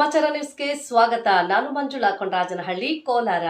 ಸಮಾಚಾರ ನ್ಯೂಸ್ಗೆ ಸ್ವಾಗತ. ನಾನು ಮಂಜುಳಾ ಕೊಂಡರಾಜನಹಳ್ಳಿ ಕೋಲಾರ.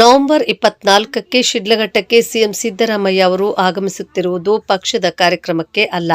ನವೆಂಬರ್ ಇಪ್ಪತ್ನಾಲ್ಕಕ್ಕೆ ಶಿಡ್ಲಘಟ್ಟಕ್ಕೆ ಸಿಎಂ ಸಿದ್ದರಾಮಯ್ಯ ಅವರು ಆಗಮಿಸುತ್ತಿರುವುದು ಪಕ್ಷದ ಕಾರ್ಯಕ್ರಮಕ್ಕೆ ಅಲ್ಲ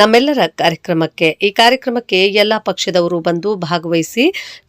ನಮ್ಮೆಲ್ಲರ ಕಾರ್ಯಕ್ರಮಕ್ಕೆ. ಈ ಕಾರ್ಯಕ್ರಮಕ್ಕೆ ಎಲ್ಲ ಪಕ್ಷದವರು ಬಂದು ಭಾಗವಹಿಸಿ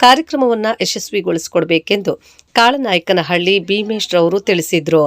ಕಾರ್ಯಕ್ರಮವನ್ನು ಯಶಸ್ವಿಗೊಳಿಸಿಕೊಡಬೇಕೆಂದು ಕಾಳನಾಯಕನಹಳ್ಳಿ ಭೀಮೇಶ್ ಅವರು ತಿಳಿಸಿದರು.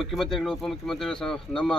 ಮುಖ್ಯಮಂತ್ರಿಗಳು ಉಪಮುಖ್ಯಮಂತ್ರಿಗಳು ನಮ್ಮ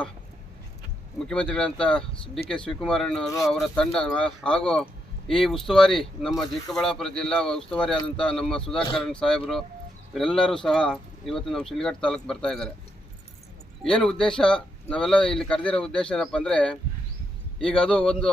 ಮುಖ್ಯಮಂತ್ರಿಗಳಂತ ಡಿ ಕೆ ಶಿವಕುಮಾರಣ್ಣವರು ಅವರ ತಂಡ ಹಾಗೂ ಈ ಉಸ್ತುವಾರಿ ನಮ್ಮ ಚಿಕ್ಕಬಳ್ಳಾಪುರ ಜಿಲ್ಲಾ ಉಸ್ತುವಾರಿ ಆದಂಥ ನಮ್ಮ ಸುಧಾಕರಣ್ ಸಾಹೇಬರು, ಇವರೆಲ್ಲರೂ ಸಹ ಇವತ್ತು ನಮ್ಮ ಶಿಲ್ಘಟ್ ತಾಲೂಕು ಬರ್ತಾ ಇದ್ದಾರೆ. ಏನು ಉದ್ದೇಶ? ನಾವೆಲ್ಲ ಇಲ್ಲಿ ಕರೆದಿರೋ ಉದ್ದೇಶ ಏನಪ್ಪ ಅಂದರೆ, ಈಗ ಅದು ಒಂದು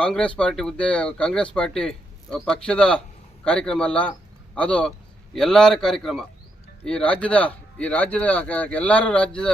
ಕಾಂಗ್ರೆಸ್ ಪಾರ್ಟಿ ಉದ್ದೇ, ಕಾಂಗ್ರೆಸ್ ಪಾರ್ಟಿ ಪಕ್ಷದ ಕಾರ್ಯಕ್ರಮ ಅಲ್ಲ, ಅದು ಎಲ್ಲರ ಕಾರ್ಯಕ್ರಮ. ಈ ರಾಜ್ಯದ ಈ ರಾಜ್ಯದ ಎಲ್ಲರೂ ರಾಜ್ಯದ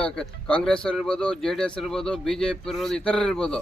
ಕಾಂಗ್ರೆಸ್ ಇರ್ಬೋದು, ಜೆ ಡಿ ಎಸ್ ಇರ್ಬೋದು, ಬಿ ಜೆ ಪಿ ಇರ್ಬೋದು, ಇತರರು ಇರ್ಬೋದು.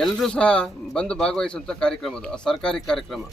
ಎಲ್ಲರೂ ಸಹ ಬಂದು ಭಾಗವಹಿಸುವಂಥ ಕಾರ್ಯಕ್ರಮ ಅದು ಸರ್ಕಾರಿ ಕಾರ್ಯಕ್ರಮ.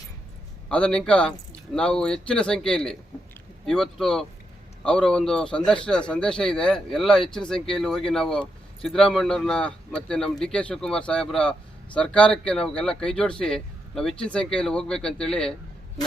ಅದನ್ನಿಂಕ ನಾವು ಹೆಚ್ಚಿನ ಸಂಖ್ಯೆಯಲ್ಲಿ ಇವತ್ತು ಅವರ ಒಂದು ಸಂದೇಶ ಸಂದೇಶ ಇದೆ. ಎಲ್ಲ ಹೆಚ್ಚಿನ ಸಂಖ್ಯೆಯಲ್ಲಿ ಹೋಗಿ ನಾವು ಸಿದ್ದರಾಮಣ್ಣವ್ರನ್ನ ಮತ್ತು ನಮ್ಮ ಡಿ ಕೆ ಶಿವಕುಮಾರ್ ಸಾಹೇಬರ ಸರ್ಕಾರಕ್ಕೆ ನಾವೆಲ್ಲ ಕೈ ಜೋಡಿಸಿ ನಾವು ಹೆಚ್ಚಿನ ಸಂಖ್ಯೆಯಲ್ಲಿ ಹೋಗ್ಬೇಕಂತೇಳಿ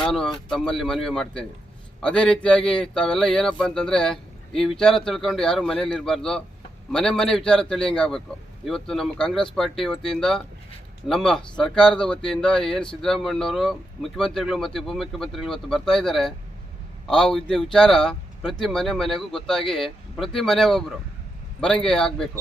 ನಾನು ತಮ್ಮಲ್ಲಿ ಮನವಿ ಮಾಡ್ತೇನೆ. ಅದೇ ರೀತಿಯಾಗಿ ತಾವೆಲ್ಲ ಏನಪ್ಪ ಅಂತಂದರೆ ಈ ವಿಚಾರ ತಿಳ್ಕೊಂಡು ಯಾರು ಮನೆಯಲ್ಲಿ ಇರಬಾರ್ದು ಮನೆ ಮನೆ ವಿಚಾರ ತಿಳಿಯಂಗಾಗಬೇಕು. ಇವತ್ತು ನಮ್ಮ ಕಾಂಗ್ರೆಸ್ ಪಾರ್ಟಿ ವತಿಯಿಂದ, ನಮ್ಮ ಸರ್ಕಾರದ ವತಿಯಿಂದ ಏನು ಸಿದ್ದರಾಮಣ್ಣವರು ಮುಖ್ಯಮಂತ್ರಿಗಳು ಮತ್ತು ಉಪಮುಖ್ಯಮಂತ್ರಿಗಳು ಇವತ್ತು ಬರ್ತಾ ಇದ್ದಾರೆ. ಆ ವಿದ್ಯೆ ವಿಚಾರ ಪ್ರತಿ ಮನೆ ಮನೆಗೂ ಗೊತ್ತಾಗಿ ಪ್ರತಿ ಮನೆ ಒಬ್ಬರು ಬರಂಗೆ ಆಗಬೇಕು.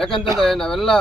ಯಾಕಂತಂದರೆ ನಾವೆಲ್ಲ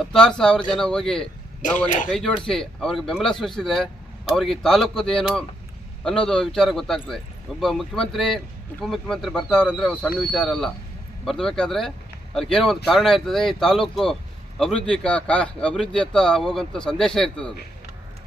ಹತ್ತಾರು ಸಾವಿರ ಜನ ಹೋಗಿ ನಾವು ಅಲ್ಲಿ ಕೈ ಜೋಡಿಸಿ ಅವ್ರಿಗೆ ಬೆಂಬಲ ಸೂಚಿಸಿದ್ರೆ ಅವ್ರಿಗೆ ಈ ತಾಲೂಕದು ಏನು ಅನ್ನೋದು ವಿಚಾರ ಗೊತ್ತಾಗ್ತದೆ. ಒಬ್ಬ ಮುಖ್ಯಮಂತ್ರಿ, ಉಪಮುಖ್ಯಮಂತ್ರಿ ಬರ್ತಾವ್ರಂದರೆ ಅವ್ರು ಸಣ್ಣ ವಿಚಾರ ಅಲ್ಲ. ಬರಬೇಕಾದ್ರೆ ಅದಕ್ಕೇನೋ ಒಂದು ಕಾರಣ ಇರ್ತದೆ ಈ ತಾಲೂಕು ಅಭಿವೃದ್ಧಿ ಕಾ ಅಭಿವೃದ್ಧಿಯತ್ತ ಹೋಗೋಂಥ ಸಂದೇಶ ಇರ್ತದೆ ಅದು.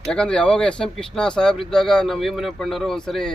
ಯಾಕಂದರೆ ಯಾವಾಗ ಎಸ್ ಎಂ ಕೃಷ್ಣ ಸಾಹೇಬ್ರಿದ್ದಾಗ ನಮ್ಮ ಭೀಮನಪ್ಪಣ್ಣವರು ಒಂದ್ಸರಿ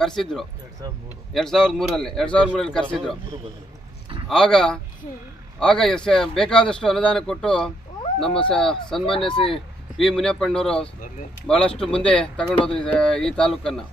ಕರೆಸಿದ್ರು. ಎರಡು ಸಾವಿರದ ಮೂರಲ್ಲಿ ಎರಡು ಸಾವಿರದ ಮೂರಲ್ಲಿ ಕರೆಸಿದ್ರು. ಆಗ ಆಗ ಎಸ್ ಬೇಕಾದಷ್ಟು ಅನುದಾನ ಕೊಟ್ಟು ನಮ್ಮ ಸ ಸನ್ಮಾನ್ಯ ಶ್ರೀ ವಿ ಮುನಿಯಪ್ಪಣ್ಣವರು ಬಹಳಷ್ಟು ಮುಂದೆ ತಗೊಂಡೋದ್ರು ಈ ತಾಲೂಕನ್ನು.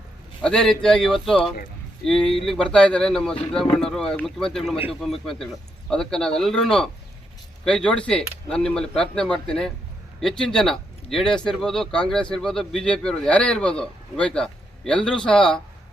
ಅದೇ ರೀತಿಯಾಗಿ ಇವತ್ತು ಈ ಇಲ್ಲಿಗೆ ಬರ್ತಾ ಇದ್ದಾರೆ ನಮ್ಮ ಸಿದ್ದರಾಮಣ್ಣವರು ಮುಖ್ಯಮಂತ್ರಿಗಳು ಮತ್ತು ಉಪಮುಖ್ಯಮಂತ್ರಿಗಳು. ಅದಕ್ಕೆ ನಾವೆಲ್ಲರೂ ಕೈ ಜೋಡಿಸಿ ನಾನು ನಿಮ್ಮಲ್ಲಿ ಪ್ರಾರ್ಥನೆ ಮಾಡ್ತೀನಿ. ಹೆಚ್ಚಿನ ಜನ, ಜೆ ಡಿ ಎಸ್ ಇರ್ಬೋದು, ಕಾಂಗ್ರೆಸ್ ಇರ್ಬೋದು, ಬಿ ಜೆ ಪಿ ಇರ್ಬೋದು, ಯಾರೇ ಇರ್ಬೋದು, ಗೊತ್ತಾ? ಎಲ್ಲರೂ ಸಹ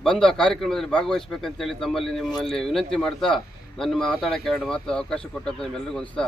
ಬಂದು ಆ ಕಾರ್ಯಕ್ರಮದಲ್ಲಿ ಭಾಗವಹಿಸಬೇಕಂತೇಳಿ ತಮ್ಮಲ್ಲಿ ನಿಮ್ಮಲ್ಲಿ ವಿನಂತಿ ಮಾಡ್ತಾ ನನ್ನ ಮಾತಾಡೋಕ್ಕೆ ಎರಡು ಮಾತು ಅವಕಾಶ ಕೊಟ್ಟಂತ ಅನಿಸ್ತಾ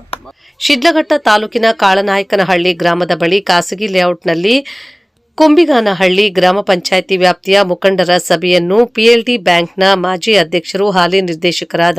ಶಿಡ್ಲಘಟ್ಟ ತಾಲೂಕಿನ ಕಾಳನಾಯಕನಹಳ್ಳಿ ಗ್ರಾಮದ ಬಳಿ ಖಾಸಗಿ ಲೇಔಟ್ನಲ್ಲಿ ಕುಂಬಿಗಾನಹಳ್ಳಿ ಗ್ರಾಮ ಪಂಚಾಯಿತಿ ವ್ಯಾಪ್ತಿಯ ಮುಖಂಡರ ಸಭೆಯನ್ನು ಪಿಎಲ್ಡಿ ಬ್ಯಾಂಕ್ನ ಮಾಜಿ ಅಧ್ಯಕ್ಷರು, ಹಾಲಿ ನಿರ್ದೇಶಕರಾದ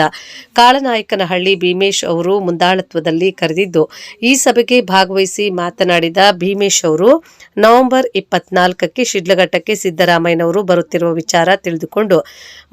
ಕಾಳನಾಯಕನಹಳ್ಳಿ ಭೀಮೇಶ್ ಅವರು ಮುಂದಾಳತ್ವದಲ್ಲಿ ಕರೆದಿದ್ದು, ಈ ಸಭೆಗೆ ಭಾಗವಹಿಸಿ ಮಾತನಾಡಿದ ಭೀಮೇಶ್ ಅವರು, ನವೆಂಬರ್ ಇಪ್ಪತ್ನಾಲ್ಕಕ್ಕೆ ಶಿಡ್ಲಘಟ್ಟಕ್ಕೆ ಸಿದ್ದರಾಮಯ್ಯನವರು ಬರುತ್ತಿರುವ ವಿಚಾರ ತಿಳಿದುಕೊಂಡು,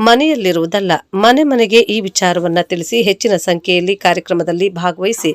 ಮನೆಯಲ್ಲಿರುವುದಲ್ಲ, ಮನೆ ಮನೆಗೆ ಈ ವಿಚಾರವನ್ನು ತಿಳಿಸಿ ಹೆಚ್ಚಿನ ಸಂಖ್ಯೆಯಲ್ಲಿ ಕಾರ್ಯಕ್ರಮದಲ್ಲಿ ಭಾಗವಹಿಸಿ,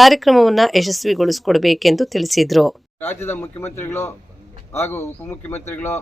ಕಾರ್ಯಕ್ರಮವನ್ನು ಯಶಸ್ವಿಗೊಳಿಸಿಕೊಡಬೇಕೆಂದು ತಿಳಿಸಿದರು. ರಾಜ್ಯದ ಮುಖ್ಯಮಂತ್ರಿಗಳು ಹಾಗೂ ಉಪಮುಖ್ಯಮಂತ್ರಿಗಳು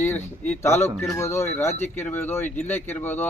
ಈ ಈ ತಾಲೂಕ್ ಇರ್ಬೋದು ಈ ರಾಜ್ಯಕ್ಕೆ ಇರ್ಬೋದು ಈ ಜಿಲ್ಲೆಗೆ ಇರ್ಬೋದು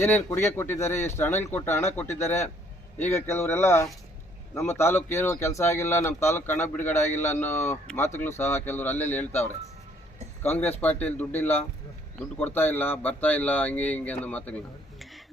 ಏನೇನು ಕೊಡುಗೆ ಕೊಟ್ಟಿದ್ದಾರೆ ಎಷ್ಟು ಹಣ ಕೊಟ್ಟ ಹಣ ಕೊಟ್ಟಿದ್ದಾರೆ ಈಗ ಕೆಲವರೆಲ್ಲ ನಮ್ಮ ತಾಲೂಕು ಏನು ಕೆಲಸ ಆಗಿಲ್ಲ ನಮ್ಮ ತಾಲೂಕು ಹಣ ಬಿಡುಗಡೆ ಆಗಿಲ್ಲ ಅನ್ನೋ ಮಾತುಗಳು ಸಹ ಕೆಲವರು ಅಲ್ಲೆಲ್ಲಿ ಹೇಳ್ತಾವ್ರೆ. ಕಾಂಗ್ರೆಸ್ ಪಾರ್ಟಿಯಲ್ಲಿ ದುಡ್ಡಿಲ್ಲ ದುಡ್ಡು ಕೊಡ್ತಾ ಇಲ್ಲ ಬರ್ತಾ ಇಲ್ಲ ಹಂಗೆ ಹಿಂಗೆ ಅನ್ನೋ ಮಾತುಗಳು.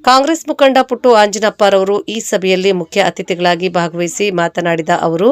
ಕಾಂಗ್ರೆಸ್ ಮುಖಂಡ ಪುಟ್ಟು ಆಂಜನಪ್ಪರವರು ಈ ಸಭೆಯಲ್ಲಿ ಮುಖ್ಯ ಅತಿಥಿಗಳಾಗಿ ಭಾಗವಹಿಸಿ ಮಾತನಾಡಿದ ಅವರು,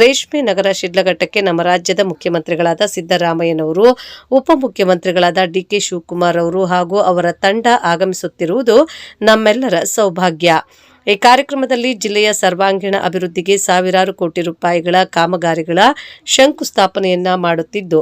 ರೇಷ್ಮೆ ನಗರ ಶಿಡ್ಲಘಟ್ಟಕ್ಕೆ ನಮ್ಮ ರಾಜ್ಯದ ಮುಖ್ಯಮಂತ್ರಿಗಳಾದ ಸಿದ್ದರಾಮಯ್ಯನವರು, ಉಪಮುಖ್ಯಮಂತ್ರಿಗಳಾದ ಡಿಕೆ ಶಿವಕುಮಾರ್ ಅವರು ಹಾಗೂ ಅವರ ತಂಡ ಆಗಮಿಸುತ್ತಿರುವುದು ನಮ್ಮೆಲ್ಲರ ಸೌಭಾಗ್ಯ. ಈ ಕಾರ್ಯಕ್ರಮದಲ್ಲಿ ಜಿಲ್ಲೆಯ ಸರ್ವಾಂಗೀಣ ಅಭಿವೃದ್ಧಿಗೆ ಸಾವಿರಾರು ಕೋಟಿ ರೂಪಾಯಿಗಳ ಕಾಮಗಾರಿಗಳ ಶಂಕುಸ್ಥಾಪನೆಯನ್ನ ಮಾಡುತ್ತಿದ್ದು,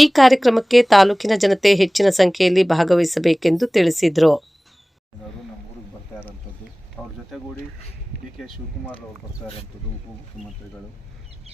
ಈ ಕಾರ್ಯಕ್ರಮಕ್ಕೆ ತಾಲೂಕಿನ ಜನತೆ ಹೆಚ್ಚಿನ ಸಂಖ್ಯೆಯಲ್ಲಿ ಭಾಗವಹಿಸಬೇಕೆಂದು ತಿಳಿಸಿದರು ಅವರು ನಮ್ಮ ಊರಿಗೆ ಬರ್ತಾ ಇರೋಂಥದ್ದು ಅವ್ರ ಜೊತೆಗೂಡಿ ಡಿ ಕೆ ಶಿವಕುಮಾರ್ ಅವರು ಬರ್ತಾ ಉಪ ಉಪಮುಖ್ಯಮಂತ್ರಿಗಳು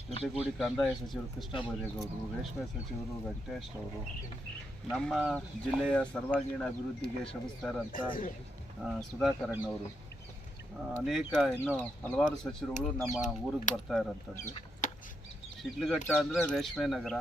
ಜೊತೆಗೂಡಿ ಕಂದಾಯ ಸಚಿವರು ಕೃಷ್ಣ ಬೈರೇಗೌಡರು, ರೇಷ್ಮೆ ಸಚಿವರು ವೆಂಕಟೇಶ್ ಅವರು. ನಮ್ಮ ಜಿಲ್ಲೆಯ ಸರ್ವಾಂಗೀಣ ಅಭಿವೃದ್ಧಿಗೆ ಶ್ರಮಿಸ್ತಾ ಇರೋಂಥ ಸುಧಾಕರಣ್ ಸುಧಾಕರಣ್ಣವರು ಅನೇಕ ಇನ್ನೂ ಹಲವಾರು ಸಚಿವರುಗಳು ನಮ್ಮ ಊರಿಗೆ ಬರ್ತಾ ಇರೋಂಥದ್ದು. ಶಿಡ್ಲಘಟ್ಟ ಅಂದರೆ ರೇಷ್ಮೆ ನಗರ.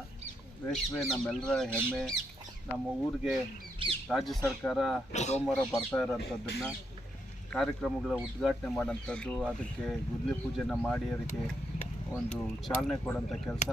ರೇಷ್ಮೆ ನಮ್ಮೆಲ್ಲರ ಹೆಮ್ಮೆ. ನಮ್ಮ ಊರಿಗೆ ರಾಜ್ಯ ಸರ್ಕಾರ ಸೋಮವಾರ ಬರ್ತಾ ಇರೋಂಥದ್ದನ್ನು ಕಾರ್ಯಕ್ರಮಗಳ ಉದ್ಘಾಟನೆ ಮಾಡೋಂಥದ್ದು ಅದಕ್ಕೆ ಗುದ್ಲಿ ಪೂಜೆನ ಮಾಡಿ ಅದಕ್ಕೆ ಒಂದು ಚಾಲನೆ ಕೊಡೋಂಥ ಕೆಲಸ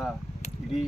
ಇಡೀ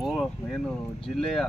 ಓ, ಏನು ಜಿಲ್ಲೆಯ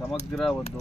ಸಮಗ್ರ ಒಂದು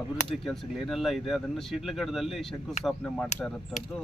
ಅಭಿವೃದ್ಧಿ ಕೆಲಸಗಳು ಏನೆಲ್ಲ ಇದೆ, ಅದನ್ನು ಶಿಡ್ಲಗಡದಲ್ಲಿ ಶಂಕುಸ್ಥಾಪನೆ ಮಾಡ್ತಾ ಇರೋಂಥದ್ದು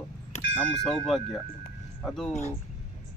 ನಮ್ಮ ಸೌಭಾಗ್ಯ. ಅದು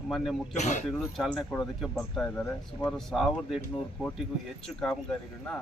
ಮಾನ್ಯ ಮುಖ್ಯಮಂತ್ರಿಗಳು ಚಾಲನೆ ಕೊಡೋದಕ್ಕೆ ಬರ್ತಾ ಇದ್ದಾರೆ. ಸುಮಾರು ಸಾವಿರದ ಎಂಟುನೂರು ಕೋಟಿಗೂ ಹೆಚ್ಚು ಕಾಮಗಾರಿಗಳನ್ನ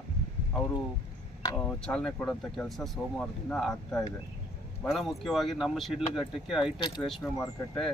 ಅವರು ಚಾಲನೆ ಕೊಡೋಂಥ ಕೆಲಸ ಸೋಮವಾರ ದಿನ ಇದೆ. ಭಾಳ ಮುಖ್ಯವಾಗಿ ನಮ್ಮ ಶಿಡ್ಲಘಟ್ಟಕ್ಕೆ ಹೈಟೆಕ್ ರೇಷ್ಮೆ ಮಾರುಕಟ್ಟೆ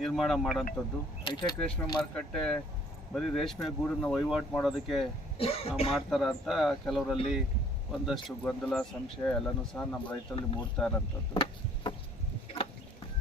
ನಿರ್ಮಾಣ ಮಾಡೋಂಥದ್ದು ಹೈಟೆಕ್ ರೇಷ್ಮೆ ಮಾರುಕಟ್ಟೆ ಬರೀ ರೇಷ್ಮೆ ಗೂಡನ್ನು ವಹಿವಾಟು ಮಾಡೋದಕ್ಕೆ ಮಾಡ್ತಾರ ಅಂತ ಕೆಲವರಲ್ಲಿ ಒಂದಷ್ಟು ಗೊಂದಲ, ಸಂಶಯ ಎಲ್ಲನೂ ಸಹ ನಮ್ಮ ರೈತರಲ್ಲಿ ಮೂಡ್ತಾ ಇರೋಂಥದ್ದು.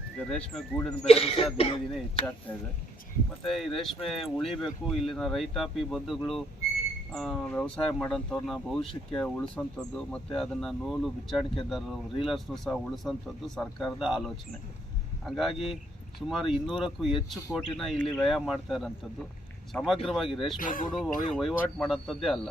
ಈಗ ರೇಷ್ಮೆ ಗೂಡಿನ ಬೆಲೆ ಸಹ ದಿನೇ ದಿನೇ ಹೆಚ್ಚಾಗ್ತಾ ಇದೆ. ಮತ್ತು ಈ ರೇಷ್ಮೆ ಉಳಿಬೇಕು, ಇಲ್ಲಿನ ರೈತಾಪಿ ಬಂಧುಗಳು ವ್ಯವಸಾಯ ಮಾಡೋಂಥವ್ರನ್ನ ಭವಿಷ್ಯಕ್ಕೆ ಉಳಿಸೋಂಥದ್ದು ಮತ್ತು ಅದನ್ನು ನೂಲು ಬಿಚ್ಚಾಣಿಕೆದಾರರು, ರೀಲರ್ಸ್ನು ಸಹ ಉಳಿಸೋಂಥದ್ದು ಸರ್ಕಾರದ ಆಲೋಚನೆ. ಹಾಗಾಗಿ ಸುಮಾರು ಇನ್ನೂರಕ್ಕೂ ಹೆಚ್ಚು ಕೋಟಿನ ಇಲ್ಲಿ ವ್ಯಯ ಮಾಡ್ತಾ ಇರೋಂಥದ್ದು. ಸಮಗ್ರವಾಗಿ ರೇಷ್ಮೆ ಗೂಡು ವಹಿವಾಟು ಮಾಡೋಂಥದ್ದೇ ಅಲ್ಲ.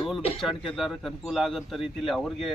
ನೂಲು ಬಿಚ್ಚಾಣಿಕೆದಾರಕ್ಕೆ ಅನುಕೂಲ ಆಗೋಂಥ ರೀತಿಯಲ್ಲಿ ಅವ್ರಿಗೆ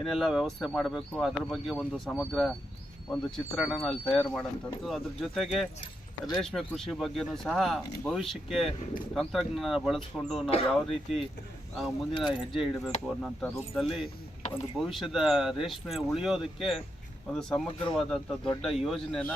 ಏನೆಲ್ಲ ವ್ಯವಸ್ಥೆ ಮಾಡಬೇಕು, ಅದ್ರ ಬಗ್ಗೆ ಒಂದು ಸಮಗ್ರ ಒಂದು ಚಿತ್ರಣನ ಅಲ್ಲಿ ತಯಾರು ಮಾಡೋಂಥದ್ದು. ಅದ್ರ ಜೊತೆಗೆ ರೇಷ್ಮೆ ಕೃಷಿ ಬಗ್ಗೆನೂ ಸಹ ಭವಿಷ್ಯಕ್ಕೆ ತಂತ್ರಜ್ಞಾನ ಬಳಸ್ಕೊಂಡು ನಾವು ಯಾವ ರೀತಿ ಮುಂದಿನ ಹೆಜ್ಜೆ ಇಡಬೇಕು ಅನ್ನೋಂಥ ರೂಪದಲ್ಲಿ ಒಂದು ಭವಿಷ್ಯದ ರೇಷ್ಮೆ ಉಳಿಯೋದಕ್ಕೆ ಒಂದು ಸಮಗ್ರವಾದಂಥ ದೊಡ್ಡ ಯೋಜನೆನ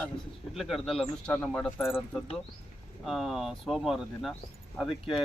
ಇಡ್ಲಗಡದಲ್ಲಿ ಅನುಷ್ಠಾನ ಮಾಡುತ್ತಾ ಇರೋಂಥದ್ದು ಸೋಮವಾರ ದಿನ. ಅದಕ್ಕೆ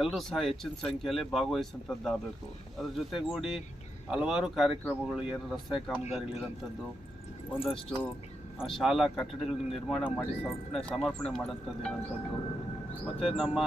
ಎಲ್ಲರೂ ಸಹ ಹೆಚ್ಚಿನ ಸಂಖ್ಯೆಯಲ್ಲಿ ಭಾಗವಹಿಸುವಂಥದ್ದಾಗಬೇಕು ಅದ್ರ ಜೊತೆಗೂಡಿ ಹಲವಾರು ಕಾರ್ಯಕ್ರಮಗಳು ಏನು ರಸ್ತೆ ಕಾಮಗಾರಿಗಳಿರೋಂಥದ್ದು ಒಂದಷ್ಟು ಆ, ಶಾಲಾ ಕಟ್ಟಡಗಳನ್ನ ನಿರ್ಮಾಣ ಮಾಡಿ ಸಮರ್ಪಣೆ ಸಮರ್ಪಣೆ ಮಾಡೋಂಥದ್ದು ಇರೋಂಥದ್ದು ಮತ್ತು ನಮ್ಮ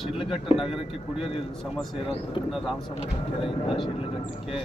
ಶಿಡ್ಲಘಟ್ಟ ನಗರಕ್ಕೆ ಕುಡಿಯೋ ನೀರಿನ ಸಮಸ್ಯೆ ಇರೋಂಥದ್ದನ್ನು ರಾಮಸಮುದ್ರ ಕೆರೆಯಿಂದ ಶಿಡ್ಲಘಟ್ಟಕ್ಕೆ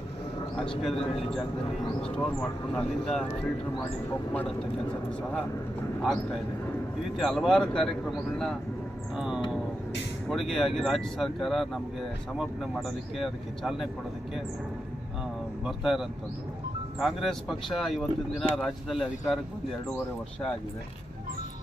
ಅಚ್ಚಕದ್ರಹಳ್ಳಿ ಜಾಗದಲ್ಲಿ ಸ್ಟೋರ್ ಮಾಡಿಕೊಂಡು ಅಲ್ಲಿಂದ ಫಿಲ್ಟರ್ ಮಾಡಿ ಪಂಪ್ ಮಾಡೋಂಥ ಕೆಲಸನೂ ಸಹ ಆಗ್ತಾ ಇದೆ. ಈ ರೀತಿ ಹಲವಾರು ಕಾರ್ಯಕ್ರಮಗಳನ್ನ ಕೊಡುಗೆಯಾಗಿ ರಾಜ್ಯ ಸರ್ಕಾರ ನಮಗೆ ಸಮರ್ಪಣೆ ಮಾಡೋದಕ್ಕೆ ಅದಕ್ಕೆ ಚಾಲನೆ ಕೊಡೋದಕ್ಕೆ ಬರ್ತಾ ಇರೋಂಥದ್ದು ಕಾಂಗ್ರೆಸ್ ಪಕ್ಷ ಇವತ್ತಿನ ದಿನ ರಾಜ್ಯದಲ್ಲಿ ಅಧಿಕಾರಕ್ಕೆ ಬಂದು ಎರಡೂವರೆ ವರ್ಷ ಆಗಿದೆ.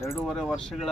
ಎರಡೂವರೆ ವರ್ಷಗಳ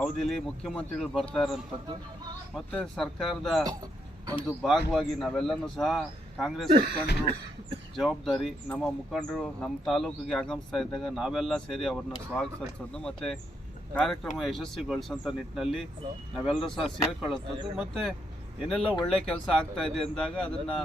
ಅವಧಿಯಲ್ಲಿ ಮುಖ್ಯಮಂತ್ರಿಗಳು ಬರ್ತಾ ಇರೋಂಥದ್ದು. ಮತ್ತು ಸರ್ಕಾರದ ಒಂದು ಭಾಗವಾಗಿ ನಾವೆಲ್ಲನೂ ಸಹ ಕಾಂಗ್ರೆಸ್ ಮುಖಂಡರು ಜವಾಬ್ದಾರಿ, ನಮ್ಮ ಮುಖಂಡರು ನಮ್ಮ ತಾಲೂಕಿಗೆ ಆಗಮಿಸ್ತಾ ಇದ್ದಾಗ ನಾವೆಲ್ಲ ಸೇರಿ ಅವ್ರನ್ನ ಸ್ವಾಗತಿಸೋದು ಮತ್ತು ಕಾರ್ಯಕ್ರಮ ಯಶಸ್ವಿಗೊಳಿಸೋಂಥ ನಿಟ್ಟಿನಲ್ಲಿ ನಾವೆಲ್ಲರೂ ಸಹ ಸೇರ್ಕೊಳ್ಳೋಂಥದ್ದು. ಮತ್ತು ಏನೆಲ್ಲ ಒಳ್ಳೆ ಕೆಲಸ ಆಗ್ತಾ ಇದೆ ಅಂದಾಗ ಅದನ್ನು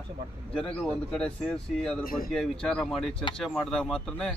ಜನಗಳು ಒಂದು ಕಡೆ ಸೇರಿಸಿ ಅದ್ರ ಬಗ್ಗೆ ವಿಚಾರ ಮಾಡಿ, ಚರ್ಚೆ ಮಾಡಿದಾಗ ಮಾತ್ರನೇ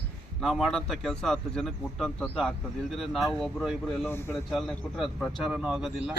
ನಾವು ಮಾಡೋಂಥ ಕೆಲಸ ಹತ್ತು ಜನಕ್ಕೆ ಮುಟ್ಟೋಂಥದ್ದು ಆಗ್ತದೆ. ಇಲ್ದಿರೆ ನಾವು ಒಬ್ಬರು ಇಬ್ಬರು ಎಲ್ಲ ಒಂದು ಕಡೆ ಚಾಲನೆ ಕೊಟ್ಟರೆ ಅದು ಪ್ರಚಾರನೂ ಆಗೋದಿಲ್ಲ.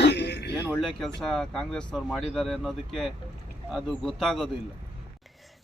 ಏನು ಒಳ್ಳೆ ಕೆಲಸ ಕಾಂಗ್ರೆಸ್ನವ್ರು ಮಾಡಿದ್ದಾರೆ ಅನ್ನೋದಕ್ಕೆ ಅದು ಗೊತ್ತಾಗೋದು ಇಲ್ಲ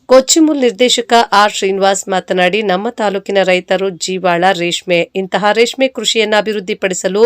ಕೊಚ್ಚಿಮುಲ್ ನಿರ್ದೇಶಕ ಆರ್ ಶ್ರೀನಿವಾಸ್ ಮಾತನಾಡಿ, ನಮ್ಮ ತಾಲೂಕಿನ ರೈತರು ಜೀವಾಳ, ರೇಷ್ಮೆ, ಇಂತಹ ರೇಷ್ಮೆ ಕೃಷಿಯನ್ನು ಅಭಿವೃದ್ಧಿಪಡಿಸಲು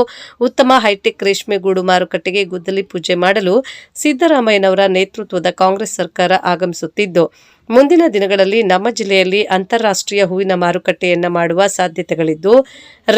ಉತ್ತಮ ಹೈಟೆಕ್ ರೇಷ್ಮೆ ಗೂಡು ಮಾರುಕಟ್ಟೆಗೆ ಗುದ್ದಲಿ ಪೂಜೆ ಮಾಡಲು ಸಿದ್ದರಾಮಯ್ಯನವರ ನೇತೃತ್ವದ ಕಾಂಗ್ರೆಸ್ ಸರ್ಕಾರ ಆಗಮಿಸುತ್ತಿದ್ದು, ಮುಂದಿನ ದಿನಗಳಲ್ಲಿ ನಮ್ಮ ಜಿಲ್ಲೆಯಲ್ಲಿ ಅಂತಾರಾಷ್ಟ್ರೀಯ ಹೂವಿನ ಮಾರುಕಟ್ಟೆಯನ್ನು ಮಾಡುವ ಸಾಧ್ಯತೆಗಳಿದ್ದು,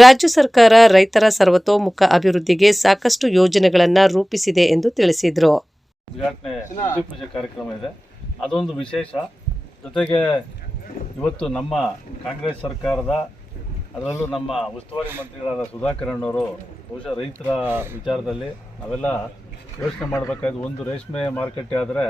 ರಾಜ್ಯ ಸರ್ಕಾರ ರೈತರ ಸರ್ವತೋಮುಖ ಅಭಿವೃದ್ಧಿಗೆ ಸಾಕಷ್ಟು ಯೋಜನೆಗಳನ್ನು ರೂಪಿಸಿದೆ ಎಂದು ತಿಳಿಸಿದರು. ಅದೊಂದು ವಿಶೇಷ. ಜೊತೆಗೆ ಇವತ್ತು ನಮ್ಮ ಕಾಂಗ್ರೆಸ್ ಸರ್ಕಾರದ, ಅದರಲ್ಲೂ ನಮ್ಮ ಉಸ್ತುವಾರಿ ಮಂತ್ರಿಗಳಾದ ಸುಧಾಕರ್ ಅಣ್ಣವರು, ಬಹುಶಃ ರೈತರ ವಿಚಾರದಲ್ಲಿ ನಾವೆಲ್ಲ ಯೋಚನೆ ಮಾಡಬೇಕಾದ ಒಂದು ರೇಷ್ಮೆ ಮಾರುಕಟ್ಟೆ ಆದರೆ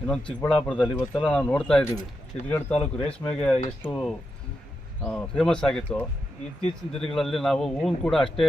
ಇನ್ನೊಂದು ಚಿಕ್ಕಬಳ್ಳಾಪುರದಲ್ಲಿ ಇವತ್ತೆಲ್ಲ ನಾವು ನೋಡ್ತಾ ಇದ್ದೀವಿ. ಶಿಡ್ಗಢ ತಾಲೂಕು ರೇಷ್ಮೆಗೆ ಎಷ್ಟು ಫೇಮಸ್ ಆಗಿತ್ತು, ಇತ್ತೀಚಿನ ದಿನಗಳಲ್ಲಿ ನಾವು ಹೂವು ಕೂಡ ಅಷ್ಟೇ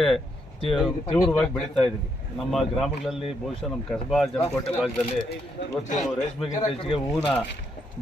ತೀವ್ರವಾಗಿ ಬೆಳೀತಾ ಇದ್ದೀವಿ. ನಮ್ಮ ಗ್ರಾಮಗಳಲ್ಲಿ ಬಹುಶಃ ನಮ್ಮ ಕಸಬಾ ಜಮಕೋಟೆ ಭಾಗದಲ್ಲಿ ಇವತ್ತು ರೇಷ್ಮೆಗಿಂತ ಹೆಚ್ಚಿಗೆ ಹೂವನ್ನ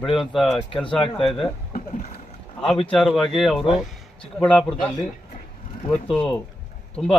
ಬೆಳೆಯುವಂಥ ಕೆಲಸ ಆಗ್ತಾ ಇದೆ. ಆ ವಿಚಾರವಾಗಿ ಅವರು ಚಿಕ್ಕಬಳ್ಳಾಪುರದಲ್ಲಿ ಇವತ್ತು ತುಂಬ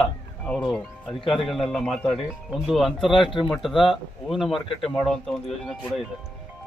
ಅವರು ಅಧಿಕಾರಿಗಳನ್ನೆಲ್ಲ ಮಾತಾಡಿ ಒಂದು ಅಂತಾರಾಷ್ಟ್ರೀಯ ಮಟ್ಟದ ಹೂವಿನ ಮಾರುಕಟ್ಟೆ ಮಾಡುವಂಥ ಒಂದು ಯೋಜನೆ ಕೂಡ ಇದೆ.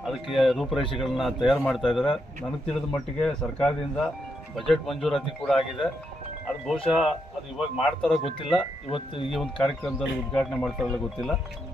ಅದಕ್ಕೆ ರೂಪರೇಷೆಗಳನ್ನ ತಯಾರು ಮಾಡ್ತಾ ಇದ್ದಾರೆ. ನನಗೆ ತಿಳಿದ ಮಟ್ಟಿಗೆ ಸರ್ಕಾರದಿಂದ ಬಜೆಟ್ ಮಂಜೂರಾತಿ ಕೂಡ ಆಗಿದೆ. ಅದು ಬಹುಶಃ ಅದು ಇವಾಗ ಮಾಡ್ತಾರೋ ಗೊತ್ತಿಲ್ಲ. ಇವತ್ತು ಈ ಒಂದು ಕಾರ್ಯಕ್ರಮದಲ್ಲಿ ಉದ್ಘಾಟನೆ ಮಾಡ್ತಾರಲ್ಲ ಗೊತ್ತಿಲ್ಲ.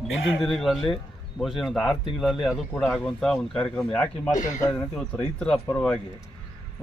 ಮುಂದಿನ ದಿನಗಳಲ್ಲಿ ಬಹುಶಃ ಒಂದು ಆರು ತಿಂಗಳಲ್ಲಿ ಅದು ಕೂಡ ಆಗುವಂಥ ಒಂದು ಕಾರ್ಯಕ್ರಮ. ಯಾಕೆ ಮಾತಾಡ್ತಾ ಇದ್ದೀನಿ ಅಂತ ಇವತ್ತು ರೈತರ ಪರವಾಗಿ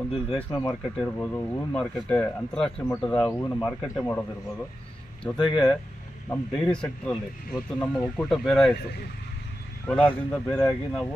ಒಂದು ಇಲ್ಲಿ ರೇಷ್ಮೆ ಮಾರುಕಟ್ಟೆ ಇರ್ಬೋದು, ಹೂವಿನ ಮಾರುಕಟ್ಟೆ, ಅಂತಾರಾಷ್ಟ್ರೀಯ ಮಟ್ಟದ ಹೂವಿನ ಮಾರುಕಟ್ಟೆ ಮಾಡೋದಿರ್ಬೋದು. ಜೊತೆಗೆ ನಮ್ಮ ಡೈರಿ ಸೆಕ್ಟ್ರಲ್ಲಿ ಇವತ್ತು ನಮ್ಮ ಒಕ್ಕೂಟ ಬೇರೆ ಆಯಿತು. ಕೋಲಾರದಿಂದ ಬೇರೆಯಾಗಿ ನಾವು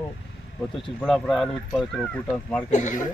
ಇವತ್ತು ಚಿಕ್ಕಬಳ್ಳಾಪುರ ಹಾಲು ಉತ್ಪಾದಕರ ಒಕ್ಕೂಟ ಅಂತ ಮಾಡ್ಕೊಂಡಿದ್ದೀವಿ.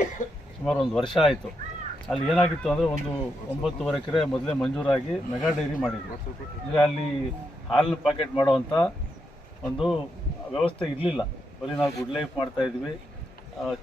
ಸುಮಾರು ಒಂದು ವರ್ಷ ಆಯಿತು. ಅಲ್ಲಿ ಏನಾಗಿತ್ತು ಅಂದರೆ ಒಂದು ಒಂಬತ್ತುವರೆ ಎಕರೆ ಮೊದಲೇ ಮಂಜೂರಾಗಿ ಮೆಗಾ ಡೈರಿ ಮಾಡಿದ್ವಿ ಈಗ ಅಲ್ಲಿ ಹಾಲು ಪ್ಯಾಕೆಟ್ ಮಾಡೋವಂಥ ಒಂದು ವ್ಯವಸ್ಥೆ ಇರಲಿಲ್ಲ. ಬರೀ ನಾವು ಗುಡ್ ಲೈಫ್ ಮಾಡ್ತಾ ಇದ್ವಿ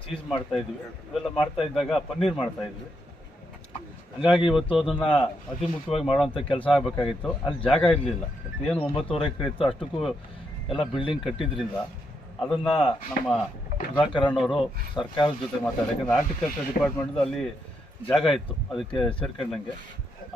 ಚೀಸ್ ಮಾಡ್ತಾ ಇದ್ವಿ. ಇವೆಲ್ಲ ಮಾಡ್ತಾ ಇದ್ದಾಗ ಪನ್ನೀರ್ ಮಾಡ್ತಾ ಇದ್ವಿ. ಹಂಗಾಗಿ ಇವತ್ತು ಅದನ್ನು ಅತಿ ಮುಖ್ಯವಾಗಿ ಮಾಡುವಂಥ ಕೆಲಸ ಆಗಬೇಕಾಗಿತ್ತು. ಅಲ್ಲಿ ಜಾಗ ಇರಲಿಲ್ಲ. ಏನು ಒಂಬತ್ತುವರೆ ಎಕರೆ ಇತ್ತು, ಅಷ್ಟಕ್ಕೂ ಎಲ್ಲ ಬಿಲ್ಡಿಂಗ್ ಕಟ್ಟಿದ್ರಿಂದ ಅದನ್ನು ನಮ್ಮ ಸುಧಾಕರ್ ಅಣ್ಣವರು ಸರ್ಕಾರದ ಜೊತೆ ಮಾತಾಡಿ ಯಾಕಂದರೆ ಆರ್ಟಿಕಲ್ಚರ್ ಡಿಪಾರ್ಟ್ಮೆಂಟ್ದು ಅಲ್ಲಿ ಜಾಗ ಇತ್ತು. ಅದಕ್ಕೆ ಸೇರ್ಕೊಂಡಂಗೆ.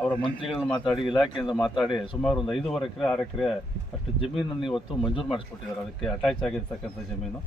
ಅವರ ಮಂತ್ರಿಗಳನ್ನ ಮಾತಾಡಿ, ಇಲಾಖೆಯಿಂದ ಮಾತಾಡಿ, ಸುಮಾರು ಒಂದು ಐದೂವರೆ ಎಕರೆ, ಆರು ಎಕರೆ ಅಷ್ಟು ಜಮೀನನ್ನು ಇವತ್ತು ಮಂಜೂರು ಮಾಡಿಸ್ಕೊಟ್ಟಿದ್ದಾರೆ. ಅದಕ್ಕೆ ಅಟ್ಯಾಚ್ ಆಗಿರ್ತಕ್ಕಂಥ ಜಮೀನು.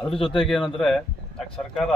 ಅದ್ರ ಜೊತೆಗೆ ಏನಂದರೆ ಸರ್ಕಾರ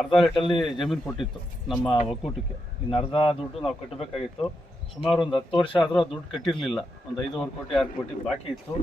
ಅರ್ಧ ರೇಟಲ್ಲಿ ಜಮೀನು ಕೊಟ್ಟಿತ್ತು ನಮ್ಮ ಒಕ್ಕೂಟಕ್ಕೆ. ಇನ್ನು ಅರ್ಧ ದುಡ್ಡು ನಾವು ಕಟ್ಟಬೇಕಾಗಿತ್ತು. ಸುಮಾರು ಒಂದು ಹತ್ತು ವರ್ಷ ಆದರೂ ದುಡ್ಡು ಕಟ್ಟಿರಲಿಲ್ಲ. ಒಂದು ಐದೂವರೆ ಕೋಟಿ, ಆರು ಕೋಟಿ ಬಾಕಿ ಇತ್ತು.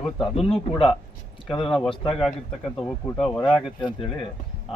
ಇವತ್ತು ಅದನ್ನು ಕೂಡ, ಯಾಕಂದರೆ ನಾವು ಹೊಸ್ದಾಗಿ ಆಗಿರ್ತಕ್ಕಂಥ ಒಕ್ಕೂಟ, ಹೊರ ಆಗುತ್ತೆ ಅಂತೇಳಿ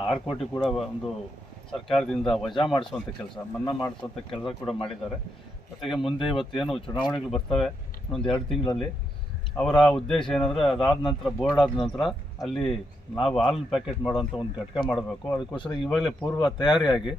ಆರು ಕೋಟಿ ಕೂಡ ಒಂದು ಸರ್ಕಾರದಿಂದ ವಜಾ ಮಾಡಿಸುವಂಥ ಕೆಲಸ, ಮನ್ನಾ ಮಾಡಿಸುವಂಥ ಕೆಲಸ ಕೂಡ ಮಾಡಿದ್ದಾರೆ. ಜೊತೆಗೆ ಮುಂದೆ ಇವತ್ತೇನು ಚುನಾವಣೆಗಳು ಬರ್ತವೆ ಒಂದು ಎರಡು ತಿಂಗಳಲ್ಲಿ, ಅವರ ಉದ್ದೇಶ ಏನಂದರೆ ಅದಾದ ನಂತರ, ಬೋರ್ಡ್ ಆದ ನಂತರ ಅಲ್ಲಿ ನಾವು ಹಾಲು ಪ್ಯಾಕೆಟ್ ಮಾಡುವಂಥ ಒಂದು ಘಟಕ ಮಾಡಬೇಕು. ಅದಕ್ಕೋಸ್ಕರ ಇವಾಗಲೇ ಪೂರ್ವ ತಯಾರಿಯಾಗಿ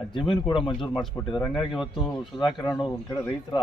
ಆ ಜಮೀನು ಕೂಡ ಮಂಜೂರು ಮಾಡಿಸ್ಕೊಟ್ಟಿದ್ದಾರೆ. ಹಂಗಾಗಿ ಇವತ್ತು ಸುಧಾಕರ್ ಅನ್ನೋರು ಒಂದು ಕಡೆ ರೈತರ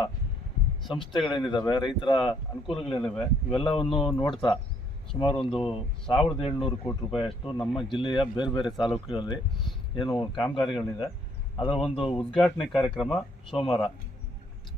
ಸಂಸ್ಥೆಗಳೇನಿದ್ದಾವೆ ರೈತರ ಅನುಕೂಲಗಳೇನಿವೆ, ಇವೆಲ್ಲವನ್ನು ನೋಡ್ತಾ ಸುಮಾರು ಒಂದು ಸಾವಿರದ ಏಳ್ನೂರು ಕೋಟಿ ರೂಪಾಯಿಯಷ್ಟು ನಮ್ಮ ಜಿಲ್ಲೆಯ ಬೇರೆ ಬೇರೆ ತಾಲೂಕುಗಳಲ್ಲಿ ಏನು ಕಾಮಗಾರಿಗಳಿದೆ. ಅದರ ಒಂದು ಉದ್ಘಾಟನೆ ಕಾರ್ಯಕ್ರಮ ಸೋಮವಾರ.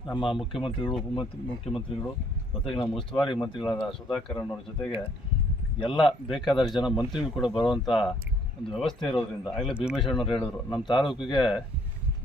ನಮ್ಮ ಮುಖ್ಯಮಂತ್ರಿಗಳು ಉಪಮಂತ್ರಿ ಮುಖ್ಯಮಂತ್ರಿಗಳು ಜೊತೆಗೆ ನಮ್ಮ ಉಸ್ತುವಾರಿ ಮಂತ್ರಿಗಳಾದ ಸುಧಾಕರ್ ಅನ್ನೋರ ಜೊತೆಗೆ ಎಲ್ಲ ಬೇಕಾದಷ್ಟು ಜನ ಮಂತ್ರಿಗಳು ಕೂಡ ಬರುವಂಥ ಒಂದು ವ್ಯವಸ್ಥೆ ಇರೋದ್ರಿಂದ, ಆಗಲೇ ಭೀಮೇಶ್ವರನವ್ರು ಹೇಳಿದ್ರು. ನಮ್ಮ ತಾಲೂಕಿಗೆ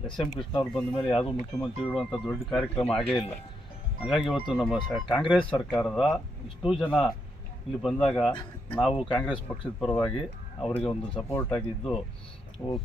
ಎಸ್ ಎಂ ಕೃಷ್ಣ ಅವ್ರು ಬಂದ ಮೇಲೆ ಯಾವುದೂ ಮುಖ್ಯಮಂತ್ರಿಗಳು ಅಂತ ದೊಡ್ಡ ಕಾರ್ಯಕ್ರಮ ಆಗೇ ಇಲ್ಲ. ಹಾಗಾಗಿ ಇವತ್ತು ನಮ್ಮ ಸ, ಕಾಂಗ್ರೆಸ್ ಸರ್ಕಾರದ ಇಷ್ಟು ಜನ ಇಲ್ಲಿ ಬಂದಾಗ ನಾವು ಕಾಂಗ್ರೆಸ್ ಪಕ್ಷದ ಪರವಾಗಿ ಅವರಿಗೆ ಒಂದು ಸಪೋರ್ಟ್ ಆಗಿದ್ದು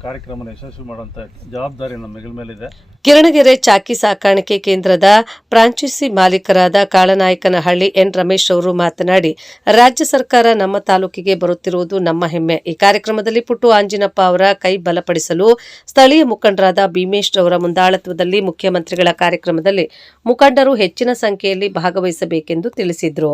ಕಾರ್ಯಕ್ರಮನ ಯಶಸ್ವಿ ಮಾಡುವಂಥ ಜವಾಬ್ದಾರಿ ನಮ್ಮ ಹೆಗಲ ಮೇಲಿದೆ. ಕಿರಣಗೆರೆ ಚಾಕಿ ಸಾಕಾಣಿಕೆ ಕೇಂದ್ರದ ಫ್ರಾಂಚೈಸಿ ಮಾಲೀಕರಾದ ಕಾಳನಾಯಕನಹಳ್ಳಿ ಎನ್ ರಮೇಶ್ ಅವರು ಮಾತನಾಡಿ ರಾಜ್ಯ ಸರ್ಕಾರ ನಮ್ಮ ತಾಲೂಕಿಗೆ ಬರುತ್ತಿರುವುದು ನಮ್ಮ ಹೆಮ್ಮೆ. ಈ ಕಾರ್ಯಕ್ರಮದಲ್ಲಿ ಪುಟ್ಟು ಆಂಜಿನಪ್ಪ ಅವರ ಕೈ ಬಲಪಡಿಸಲು ಸ್ಥಳೀಯ ಮುಖಂಡರಾದ ಭೀಮೇಶ್ ಅವರ ಮುಂದಾಳತ್ವದಲ್ಲಿ ಮುಖ್ಯಮಂತ್ರಿಗಳ ಕಾರ್ಯಕ್ರಮದಲ್ಲಿ ಮುಖಂಡರು ಹೆಚ್ಚಿನ ಸಂಖ್ಯೆಯಲ್ಲಿ ಭಾಗವಹಿಸಬೇಕೆಂದು ತಿಳಿಸಿದರು.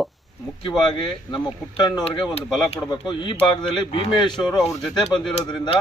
ಮುಖ್ಯವಾಗಿ ನಮ್ಮ ಪುಟ್ಟಣ್ಣವ್ರಿಗೆ ಒಂದು ಬಲ ಕೊಡಬೇಕು. ಈ ಭಾಗದಲ್ಲಿ ಭೀಮೇಶ್ವರು ಅವ್ರ ಜೊತೆ ಬಂದಿರೋದ್ರಿಂದ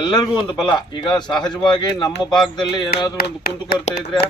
ಎಲ್ಲರಿಗೂ ಒಂದು ಬಲ. ಈಗ ಸಹಜವಾಗಿ ನಮ್ಮ ಭಾಗದಲ್ಲಿ ಏನಾದರೂ ಒಂದು ಕುಂದುಕೊರತೆ ಇದ್ರೆ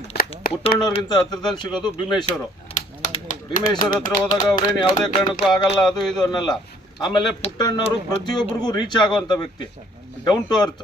ಪುಟ್ಟಣ್ಣವ್ರಿಗಿಂತ ಹತ್ರದಲ್ಲಿ ಸಿಗೋದು ಭೀಮೇಶ್ವರು. ಭೀಮೇಶ್ವರ ಹತ್ರ ಹೋದಾಗ ಅವ್ರೇನು ಯಾವುದೇ ಕಾರಣಕ್ಕೂ ಆಗಲ್ಲ, ಅದು ಇದು ಅನ್ನಲ್ಲ. ಆಮೇಲೆ ಪುಟ್ಟಣ್ಣವರು ಪ್ರತಿಯೊಬ್ಬರಿಗೂ ರೀಚ್ ಆಗುವಂಥ ವ್ಯಕ್ತಿ. ಡೌನ್ ಟು ಅರ್ತ್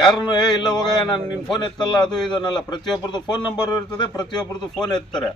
ಯಾರನ್ನು, ಏ, ಇಲ್ಲ ಹೋಗ ನಾನು ನಿಮ್ಮ ಫೋನ್ ಎತ್ತಲ್ಲ, ಅದು ಇದು ಅನ್ನಲ್ಲ. ಪ್ರತಿಯೊಬ್ಬರದ್ದು ಫೋನ್ ನಂಬರ್ ಇರ್ತದೆ ಪ್ರತಿಯೊಬ್ಬರದ್ದು ಫೋನ್ ಎತ್ತಾರೆ.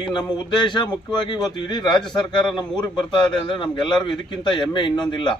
ಈಗ ನಮ್ಮ ಉದ್ದೇಶ ಮುಖ್ಯವಾಗಿ ಇವತ್ತು ಇಡೀ ರಾಜ್ಯ ಸರ್ಕಾರ ನಮ್ಮ ಊರಿಗೆ ಬರ್ತಾ ಇದೆ ಅಂದರೆ ನಮ್ಗೆಲ್ಲರಿಗೂ ಇದಕ್ಕಿಂತ ಹೆಮ್ಮೆ ಇನ್ನೊಂದಿಲ್ಲ.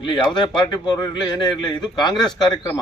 ಇಲ್ಲಿ ಯಾವುದೇ ಪಾರ್ಟಿ ಪವರ್ ಇರಲಿ, ಏನೇ ಇರಲಿ, ಇದು ಕಾಂಗ್ರೆಸ್ ಕಾರ್ಯಕ್ರಮ.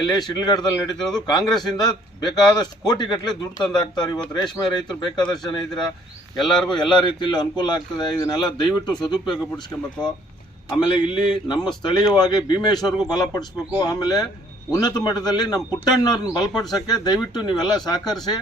ಇಲ್ಲಿ ಶಿಡ್ಲಘಟ್ಟದಲ್ಲಿ ನಡೀತಿರೋದು ಕಾಂಗ್ರೆಸ್ಸಿಂದ ಬೇಕಾದಷ್ಟು ಕೋಟಿಗಟ್ಟಲೆ ದುಡ್ಡು ತಂದು ಹಾಕ್ತಾರೆ. ಇವತ್ತು ರೇಷ್ಮೆ ರೈತರು ಬೇಕಾದಷ್ಟು ಜನ ಇದ್ದೀರಾ? ಎಲ್ಲರಿಗೂ ಎಲ್ಲ ರೀತಿಯಲ್ಲಿ ಅನುಕೂಲ ಆಗ್ತದೆ. ಇದನ್ನೆಲ್ಲ ದಯವಿಟ್ಟು ಸದುಪಯೋಗ ಪಡಿಸ್ಕೊಬೇಕು. ಆಮೇಲೆ ಇಲ್ಲಿ ನಮ್ಮ ಸ್ಥಳೀಯವಾಗಿ ಭೀಮೇಶ್ವರ್ಗೂ ಬಲಪಡಿಸ್ಬೇಕು. ಆಮೇಲೆ ಉನ್ನತ ಮಟ್ಟದಲ್ಲಿ ನಮ್ಮ ಪುಟ್ಟಣ್ಣವ್ರನ್ನ ಬಲಪಡಿಸೋಕ್ಕೆ ದಯವಿಟ್ಟು ನೀವೆಲ್ಲ ಸಹಕರಿಸಿ,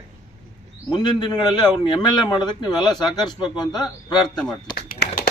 ಮುಂದಿನ ದಿನಗಳಲ್ಲಿ ಅವ್ರನ್ನ ಎಂ ಎಲ್ ಎ ಮಾಡೋದಕ್ಕೆ ನೀವೆಲ್ಲ ಸಹಕರಿಸ್ಬೇಕು ಅಂತ ಪ್ರಾರ್ಥನೆ ಮಾಡ್ತೀವಿ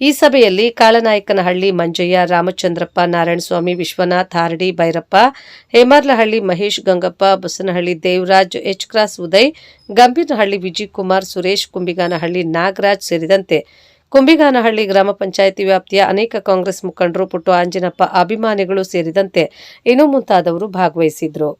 ಈ ಸಭೆಯಲ್ಲಿ ಕಾಳನಾಯಕನಹಳ್ಳಿ ಮಂಜಯ್ಯ, ರಾಮಚಂದ್ರಪ್ಪ, ನಾರಾಯಣಸ್ವಾಮಿ, ವಿಶ್ವನಾಥ್ ಹಾರಡಿ ಭೈರಪ್ಪ, ಹೇಮರ್ಲಹಳ್ಳಿ ಮಹೇಶ್, ಗಂಗಪ್ಪ, ಬಸನಹಳ್ಳಿ ದೇವರಾಜ್ ಎಚ್ ಕ್ರಾಸ್ ಉದಯ್ ಗಂಭೀರಹಳ್ಳಿ ವಿಜಯ್ ಕುಮಾರ್ ಸುರೇಶ್ ಕುಂಬಿಗಾನಹಳ್ಳಿ ನಾಗರಾಜ್ ಸೇರಿದಂತೆ ಕುಂಬಿಗಾನಹಳ್ಳಿ ಗ್ರಾಮ ಪಂಚಾಯಿತಿ ವ್ಯಾಪ್ತಿಯ ಅನೇಕ ಕಾಂಗ್ರೆಸ್ ಮುಖಂಡರು, ಪುಟ್ಟು ಆಂಜನಪ್ಪ ಅಭಿಮಾನಿಗಳು ಸೇರಿದಂತೆ ಇನ್ನೂ ಮುಂತಾದವರು ಭಾಗವಹಿಸಿದ್ರು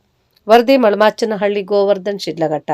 ವರದಿ ಮಳಮಾಚನಹಳ್ಳಿ ಗೋವರ್ಧನ್ ಶಿಡ್ಲಘಟ್ಟ.